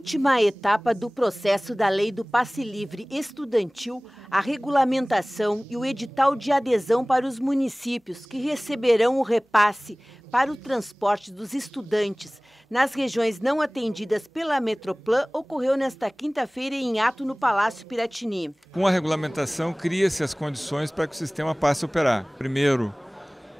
última etapa do processo da lei do passe livre estudantil, a regulamentação e o edital de adesão para os municípios que receberão o repasse para o transporte dos estudantes nas regiões não atendidas pela Metroplan ocorreu nesta quinta-feira em ato no Palácio Piratini. Com a regulamentação, cria-se as condições para que o sistema passe a operar. Primeiro,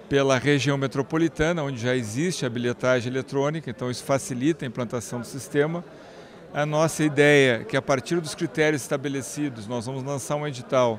pela região metropolitana, onde já existe a bilhetagem eletrônica, então isso facilita a implantação do sistema. A nossa ideia que a partir dos critérios estabelecidos, nós vamos lançar um edital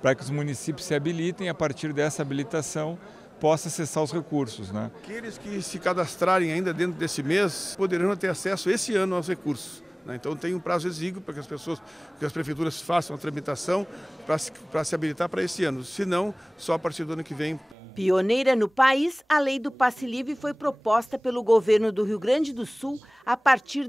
para que os municípios se habilitem, a partir dessa habilitação possa acessar os recursos. Né? Aqueles que se cadastrarem ainda dentro desse mês poderão ter acesso esse ano aos recursos. Né? Então tem um prazo exíguo para que as pessoas, que as prefeituras façam a tramitação para se, para se habilitar para esse ano. Se não, só a partir do ano que vem Pioneira no país, a lei do passe livre foi proposta pelo governo do Rio Grande do Sul a partir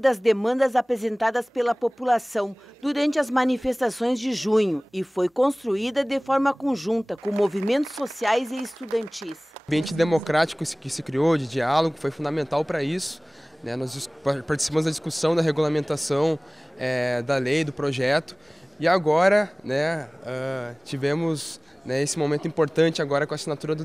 das demandas apresentadas pela população durante as manifestações de junho e foi construída de forma conjunta com movimentos sociais e estudantis. O ambiente democrático que se criou, de diálogo, foi fundamental para isso. Né? Nós participamos da discussão da regulamentação é, da lei, do projeto, e agora né, uh, tivemos né, esse momento importante agora com a assinatura do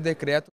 decreto.